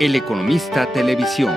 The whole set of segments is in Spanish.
El Economista Televisión.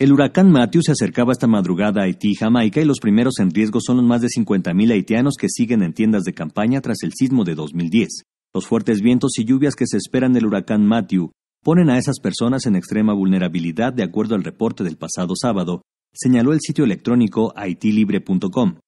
El huracán Matthew se acercaba esta madrugada a Haití y Jamaica y los primeros en riesgo son los más de 50.000 haitianos que siguen en tiendas de campaña tras el sismo de 2010. Los fuertes vientos y lluvias que se esperan del huracán Matthew ponen a esas personas en extrema vulnerabilidad de acuerdo al reporte del pasado sábado, señaló el sitio electrónico haitilibre.com.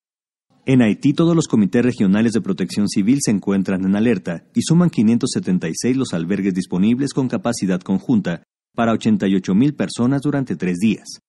En Haití todos los comités regionales de protección civil se encuentran en alerta y suman 576 los albergues disponibles con capacidad conjunta para 88.000 personas durante tres días.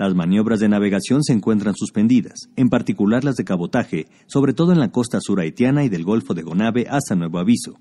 Las maniobras de navegación se encuentran suspendidas, en particular las de cabotaje, sobre todo en la costa sur haitiana y del Golfo de Gonave hasta nuevo aviso.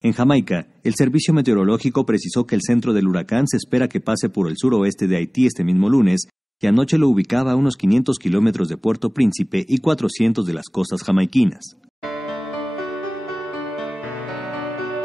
En Jamaica, el Servicio Meteorológico precisó que el centro del huracán se espera que pase por el suroeste de Haití este mismo lunes que anoche lo ubicaba a unos 500 kilómetros de Puerto Príncipe y 400 de las costas jamaiquinas.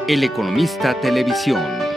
El Economista Televisión.